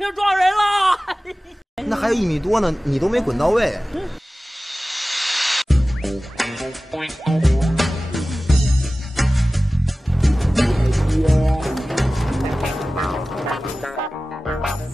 就撞人了。那还有一米多呢，你都没滚到位。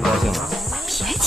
高兴了？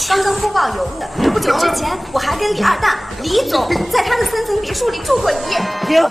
刚刚播报有的，不久之前我还跟李二蛋、李总在他的三层别墅里住过一夜。停！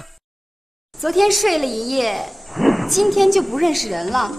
昨天睡了一夜，今天就不认识人了。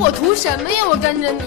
我图什么呀？我跟着你，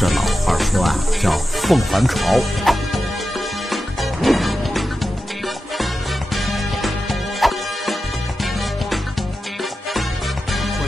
这老话说啊，叫凤还巢。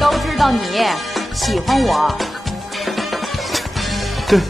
都知道你喜欢我，对。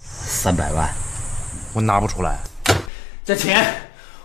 三百万，我拿不出来。这钱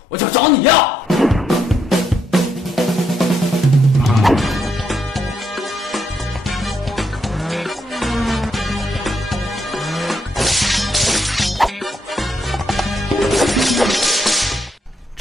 我就找你要。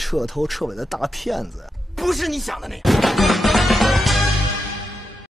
彻头彻尾的大骗子，不是你想的那样。